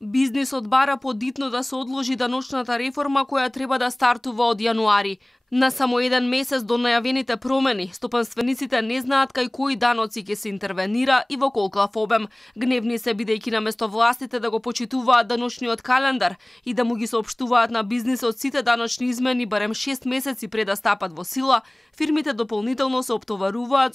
Бизнисот бара подитно да се одложи даночната реформа која треба да стартува од јануари. На само еден месец до најавените промени, стопанствениците не знаат кај кои даноци ќе се интервенира и во колкав обем. Гневни се бидејќи наместо властите да го почитуваат даночниот календар и да му ги соопштуваат на бизнисот сите даночни измени барем 6 месеци пред да стапат во сила, фирмите дополнително се оптоваруваат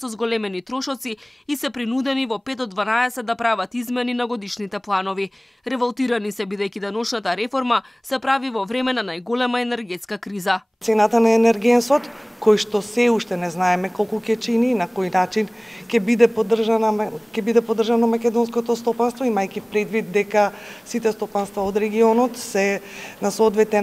со зголемени трошоци и се принудени во 5 до 12 да прават измени на годишните планови. Револтирани се бидејќи даночната реформа се прави во време на најголема енергетска криза. Цената на енергенсот, кој што се уште не знаеме колку ќе чини, на кој начин ќе биде поддржана ќе биде поддржано македонското стопанство, имајќи предвид дека сите стопанства од регионот се на соодветен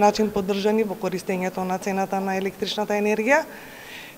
начин поддржани во користењето на цената на електричната енергија.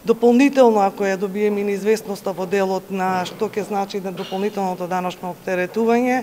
Дополнително, ако ја добиеме неизвестноста во делот на што ќе значи на дополнителното даношно оптеретување,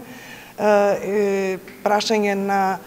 е прашање на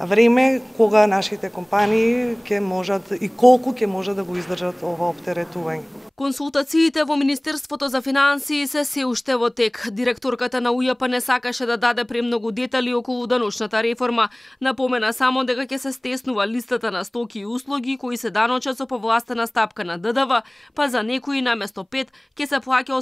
време кога нашите компании ќе можат и колку ќе можат да го издржат ова оптеретување. Консултациите во Министерството за финансии се се уште во тек. Директорката на УЈП не сакаше да даде премногу детали околу даночната реформа. Напомена само дека ќе се стеснува листата на стоки и услуги кои се даночат со повластена стапка на ДДВ, па за некои наместо 5 ќе се плаќа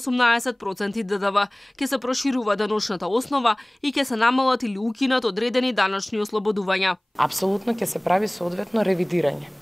18% ДДВ. Ќе се проширува даночната основа и ќе се намалат или укинат одредени даночни ослободувања. Апсолутно ќе се прави соодветно ревидирање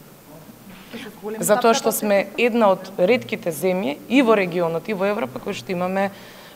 Затоа што сме една од редките земји и во регионот и во Европа кои што имаме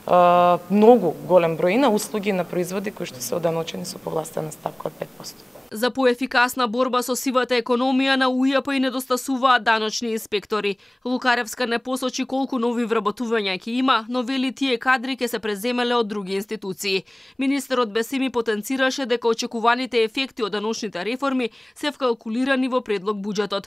многу голем број на услуги на производи кои што се оданочени со повластена ставка од 5%. За поефикасна борба со сивата економија на УЈП и недостасуваат даночни инспектори. Лукаревска не посочи колку нови вработувања ќе има, но вели тие кадри ќе се преземеле од други институции. Министерот Бесими потенцираше дека очекуваните ефекти од даночните реформи се вкалкулирани во предлог буџетот.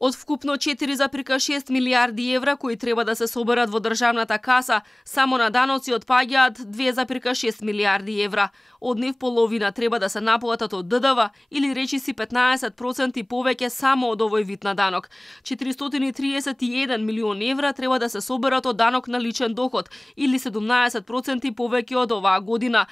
Од вкупно 4,6 милиарди евра кои треба да се соберат во државната каса, само на даноци отпаѓаат 2,6 милиарди евра. Од нив половина треба да се наплатат од ДДВ или речиси 15% повеќе само од овој вид на данок. 431 милион евра треба да се соберат од данок на личен доход или 17% повеќе од оваа година.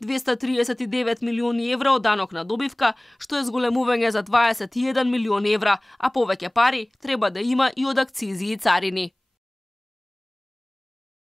239 милиони евра од данок на добивка, што е зголемување за 21 милион евра, а повеќе пари треба да има и од акцизи и царини.